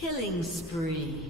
Killing spree.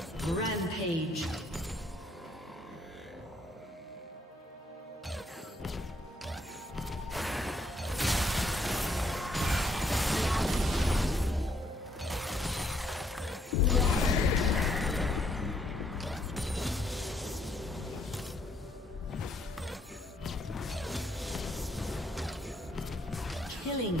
Killing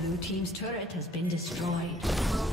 Blue Team's turret has been destroyed.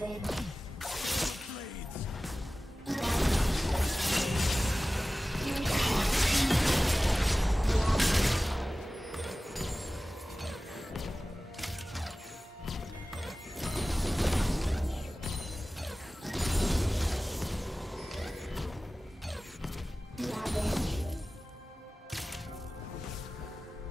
Red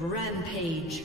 Rampage.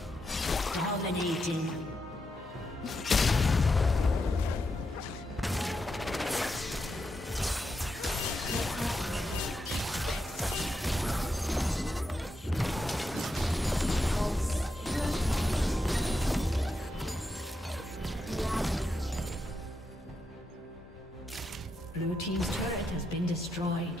Destroyed.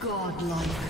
Godlike.